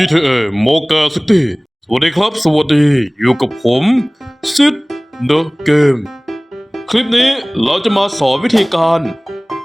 GTA m o g a City สวัสดีครับ สวัสดีอยู่กับผมซิดเดอะเกมคลิปนี้เราจะมาสอนวิธีการ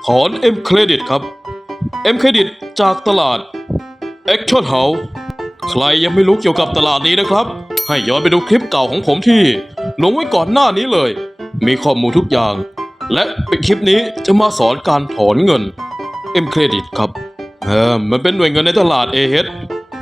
ถอน M Credit ครับ M Credit จากตลาด Action House ใครยังไม่รู้เกี่ยวกับตลาดนี้นะครับ ให้ย้อนไปดูคลิปเก่าของผมที่ลงไว้ก่อนหน้านี้เลย มีข้อมูลทุกอย่าง และเป็นคลิปนี้จะมาสอนการถอนเงิน M Credit ครับเออมันเป็นหน่วยเงินในตลาด AH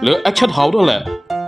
หรือ Action House นั่นแหละ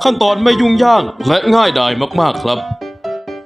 ขั้นตอนไม่ยุ่งยากและง่ายดายมากๆครับ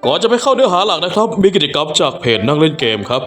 ก่อนจะไปเข้าเนื้อหาหลักนะครับ มีกิจกรรมจากเพจนั่งเล่นเกมครับ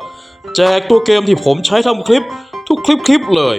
แจกตัวเกมที่ผมใช้ทำคลิป ทุกคลิปคลิปเลย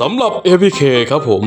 สำหรับ APK ครับผม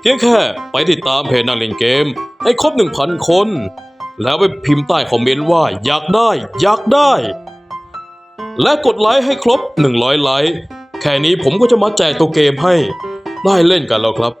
เพียงแค่ไปติดตามเพจนั่งเล่นเกม ให้ครบ 1,000 คน แล้วไปพิมพ์ใต้คอมเมนต์ว่าอยากได้ อยากได้ และกดไลค์ให้ครบ 100 ไลค์แค่นี้ผมก็จะมาแจกตัวเกมให้ได้เล่นกันแล้วครับ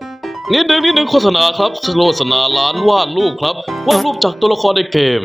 นิดนึงนิดนึงโฆษณาครับโฆษณาร้านวาดรูปครับวาดรูปจากตัวละครในเกม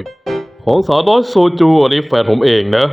ของสาวน้อยโซจูอันนี้แฟนผมเองนะ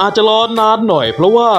อาจจะรอนานหน่อย เพราะว่า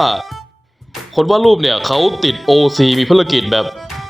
คนวาดรูปเนี่ยเขาติด OC มีภารกิจแบบ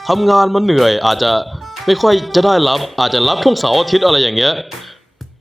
ทำงานมันเหนื่อย อาจจะไม่ค่อยจะได้รับ อาจจะรับช่วงเสาร์อาทิตย์อะไรอย่างเงี้ย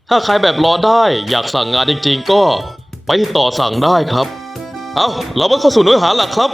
ถ้าใครแบบรอได้อยากสั่งงานจริง ๆ ก็ไปติดต่อสั่งได้ครับ เอาเรามาเข้าสู่เนื้อหาหลักครับ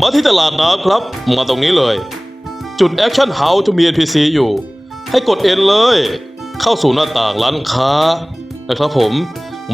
มาที่ตลาดน้ำครับ มาตรงนี้เลย จุด Action House จะมี NPC อยู่ ให้กด N เลย เข้าสู่หน้าต่างร้านค้านะครับผม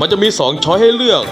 มันจะมี 2 ช้อยให้เลือก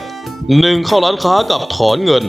1 เข้าร้านค้ากับถอนเงิน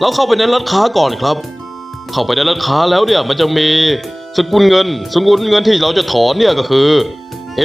แล้วเข้าไปในร้านค้าก่อนครับ เข้าไปในร้านค้าแล้วเนี่ยมันจะมีสกุลเงิน สกุลเงินที่เราจะถอนเนี่ยก็คือ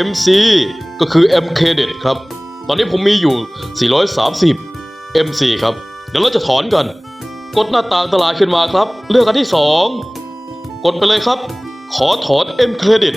MC ก็คือ M Credit ครับ ตอนนี้ผมมีอยู่ 430 MC ครับ เดี๋ยวเราจะถอนกัน กดหน้าต่างตลาดขึ้นมาครับ เลือกอันที่ 2 กดไปเลยครับ ขอถอน M Credit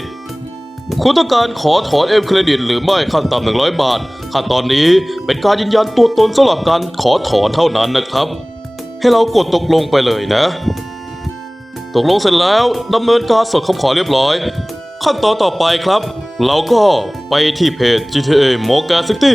คุณต้องการขอถอน M Credit หรือไม่ขั้นต่ำ100บาทขั้นตอนนี้เป็นการยืนยันตัวตนสำหรับการขอถอนเท่านั้นนะครับ ให้เรากดตกลงไปเลยนะ ตกลงเสร็จแล้วดำเนินการส่งคำขอเรียบร้อย ขั้นตอนต่อไปครับ เราก็ไปที่เพจ GTA m o g a City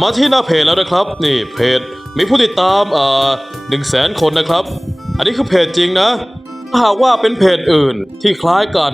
มาที่หน้าเพจแล้วนะครับ นี่เพจมีผู้ติดตามอ่าหนึ่งแสนคนนะครับ อันนี้คือเพจจริงนะ หากว่าเป็นเพจอื่นที่คล้ายกัน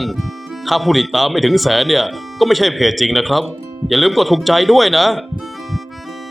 ถ้าผู้ติดตามไม่ถึงแสนเนี่ย ก็ไม่ใช่เพจจริงนะครับ อย่าลืมกดถูกใจด้วยนะ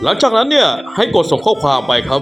หลังจากนั้นเนี่ยให้กดส่งข้อความไปครับ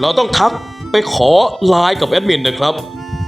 เราต้องทักไปขอไลน์กับแอดมินนะครับ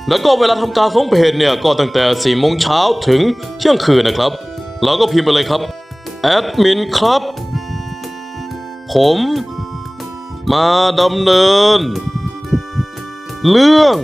แล้วก็เวลาทำการของเพจเนี่ยก็ตั้งแต่4โมงเช้าถึงเที่ยงคืนนะครับ เราก็พิมพ์ไปเลยครับแอดมินครับ ผมมาดำเนิน เรื่อง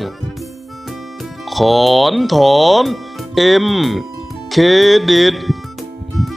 ขอนถอนเอ็มเครดิต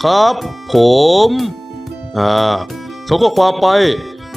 ครับผมอ่าส่งข้อความไป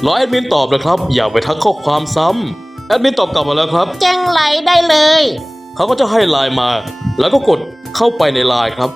รอแอดมินตอบนะครับ อย่าไปทักข้อความซ้ำแอดมินตอบกลับมาแล้วครับจังไหลได้เลย เขาก็จะให้ไลน์มา แล้วก็กดเข้าไปในไลน์ครับ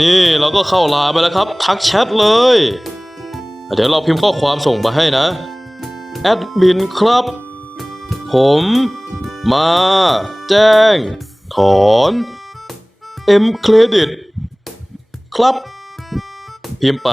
นี่เราก็เข้าไลน์ไปแล้วครับ ทักแชทเลย เดี๋ยวเราพิมพ์ข้อความส่งไปให้นะ แอดมินครับ ผม มา แจ้ง ถอน M Credit ครับ พิมพ์ไป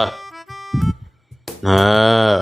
อ่า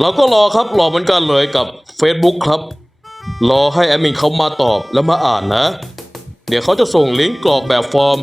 เราก็รอครับรอเหมือนกันเลยกับ Facebook ครับ รอให้แอดมินเขามาตอบแล้วมาอ่านนะ เดี๋ยวเขาจะส่งลิงก์กรอกแบบฟอร์ม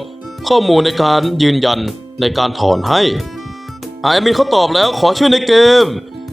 ข้อมูลในการยืนยันในการถอนให้อ่าแอดมินเขาตอบแล้วขอชื่อในเกม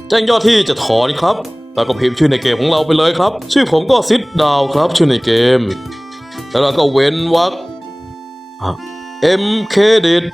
แจ้งยอดที่จะถอนครับ แล้วก็พิมพ์ชื่อในเกมของเราไปเลยครับ ชื่อผมก็ซิดดาวครับ ชื่อในเกม แล้วเราก็เว้นวรรคอะ M เครดิต430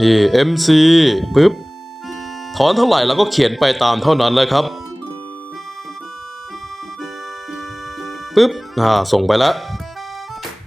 นี่ MC ปึ๊บ ถอนเท่าไหร่เราก็เขียนไปตามเท่านั้นเลยครับปึ๊บอ่าส่งไปแล้ว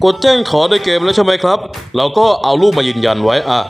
กดแจ้งถอนในเกมแล้วใช่ไหมครับ เราก็เอารูปมายืนยันไว้อะ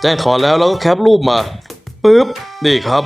แจ้งถอนแล้วเราก็แคปรูปมา ปึ๊บนี่ครับ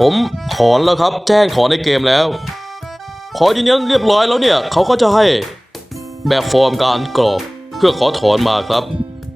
ผมถอนแล้วครับ แจ้งถอนในเกมแล้ว ขอยืนยันเรียบร้อยแล้วเนี่ยเขาก็จะให้แบบฟอร์มการกรอกเพื่อขอถอนมาครับ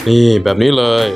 นี่แบบนี้เลย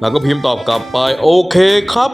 แล้วก็พิมพ์ตอบกลับไปโอเคครับ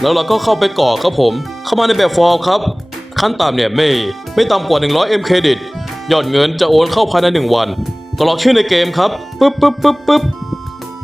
แล้วเราก็เข้าไปกรอกครับผม เข้ามาในแบบฟอร์มครับ ขั้นต่ำเนี่ยไม่ไม่ต่ำกว่า 100 M เครดิตยอดเงินจะโอนเข้าภายใน 1 วันกรอกชื่อในเกมครับปึ๊บปึ๊บปึ๊บปึ๊บ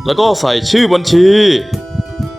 แล้วก็ใส่ชื่อบัญชี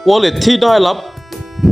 wallet ที่ได้รับ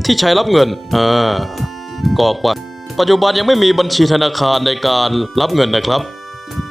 ที่ใช้รับเงินอ่ากรอกไปปัจจุบันยังไม่มีบัญชีธนาคารในการรับเงินนะครับ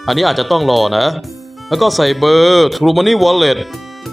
อันนี้อาจจะต้องรอนะ แล้วก็ใส่เบอร์ True Money Wallet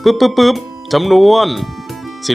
ปึ๊บปึ๊บปึ๊บจำนวน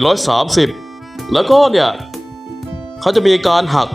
430 แล้วก็เนี่ยเขาจะมีการหัก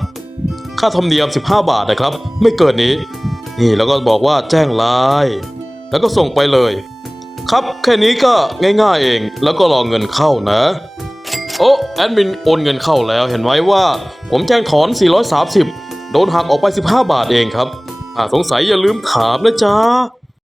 ค่าธรรมเนียม 15 บาทนะครับ ไม่เกินนี้ นี่แล้วก็บอกว่าแจ้งไลน์แล้วก็ส่งไปเลย ครับแค่นี้ก็ง่ายๆเองแล้วก็รอเงินเข้านะ โอ้แอดมินโอนเงินเข้าแล้วเห็นไหมว่า ผมแจ้งถอน 430 โดนหักออกไป 15 บาทเองครับ อ่าสงสัยอย่าลืมถามนะจ๊ะ